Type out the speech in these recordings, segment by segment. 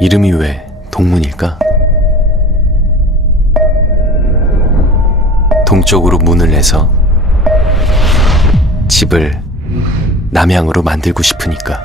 이름이 왜 동문일까? 동쪽으로 문을 내서 집을 남향으로 만들고 싶으니까.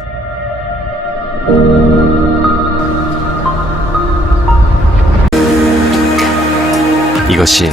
이것이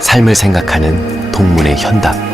삶을 생각하는 동문의 현답.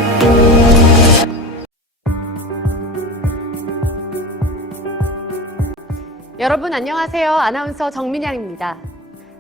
여러분 안녕하세요. 아나운서 정민양입니다.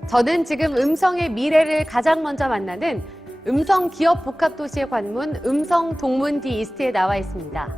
저는 지금 음성의 미래를 가장 먼저 만나는 음성 기업 복합 도시의 관문 음성 동문디 이스트에 나와 있습니다.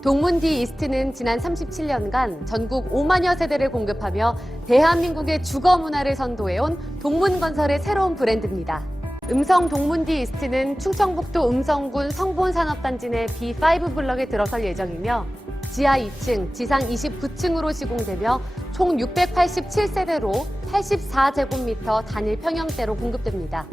동문디 이스트는 지난 37년간 전국 5만여 세대를 공급하며 대한민국의 주거 문화를 선도해온 동문 건설의 새로운 브랜드입니다. 음성 동문디 이스트는 충청북도 음성군 성본산업단지 내 B5 블럭에 들어설 예정이며 지하 2층, 지상 29층으로 시공되며 총 687세대로 84제곱미터 단일 평형대로 공급됩니다.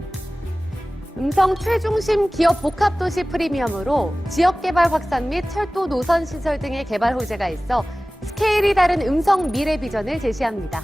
음성 최중심 기업 복합도시 프리미엄으로 지역개발 확산 및 철도 노선 시설 등의 개발 호재가 있어 스케일이 다른 음성 미래 비전을 제시합니다.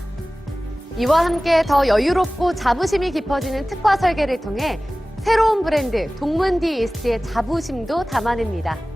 이와 함께 더 여유롭고 자부심이 깊어지는 특화 설계를 통해 새로운 브랜드 동문디 이스트의 자부심도 담아냅니다.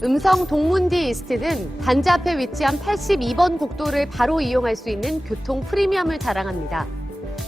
음성 동문디 이스트는 단지 앞에 위치한 82번 국도를 바로 이용할 수 있는 교통 프리미엄을 자랑합니다.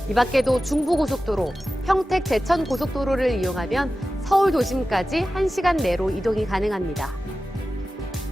이 밖에도 중부고속도로, 평택 제천 고속도로를 이용하면 서울 도심까지 1시간 내로 이동이 가능합니다.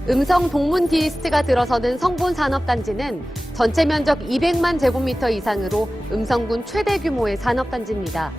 음성 동문 디이스트가 들어서는 성본 산업단지는 전체 면적 200만 제곱미터 이상으로 음성군 최대 규모의 산업단지입니다.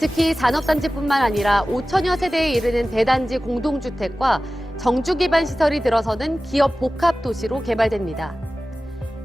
특히 산업단지뿐만 아니라 5천여 세대에 이르는 대단지 공동주택과 정주 기반 시설이 들어서는 기업 복합 도시로 개발됩니다.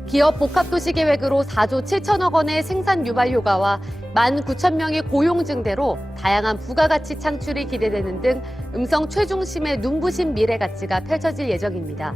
기업 복합 도시 계획으로 4조 7천억 원의 생산 유발 효과와 1만 9천 명의 고용 증대로 다양한 부가가치 창출이 기대되는 등 음성 최중심의 눈부신 미래 가치가 펼쳐질 예정입니다.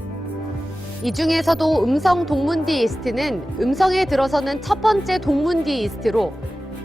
이 중에서도 음성 동문디 이스트는 음성에 들어서는 첫 번째 동문디 이스트로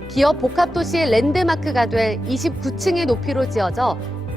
기업 복합 도시의 랜드마크가 될 29층의 높이로 지어져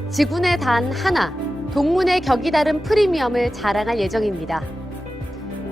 지구 내 단 하나, 동문의 격이 다른 프리미엄을 자랑할 예정입니다.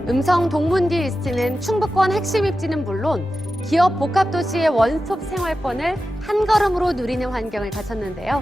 음성 동문 디 리스트는 충북권 핵심 입지는 물론 기업 복합 도시의 원스톱 생활권을 한 걸음으로 누리는 환경을 갖췄는데요.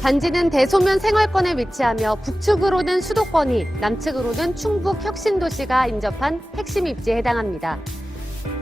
단지는 대소면 생활권에 위치하며 북측으로는 수도권이, 남측으로는 충북 혁신도시가 인접한 핵심 입지에 해당합니다.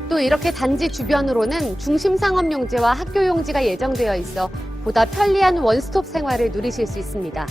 또 이렇게 단지 주변으로는 중심 상업 용지와 학교 용지가 예정되어 있어 보다 편리한 원스톱 생활을 누리실 수 있습니다.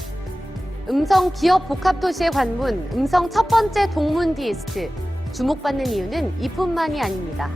음성 기업 복합 도시의 관문, 음성 첫 번째 동문 디스트. 주목받는 이유는 이뿐만이 아닙니다.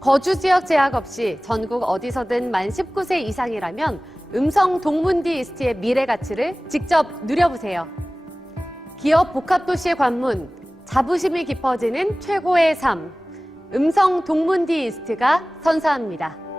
거주 지역 제약 없이 전국 어디서든 만 19세 이상이라면 음성 동문 디스트의 미래 가치를 직접 누려보세요. 기업 복합 도시의 관문, 자부심이 깊어지는 최고의 삶. 음성 동문 디스트가 선사합니다.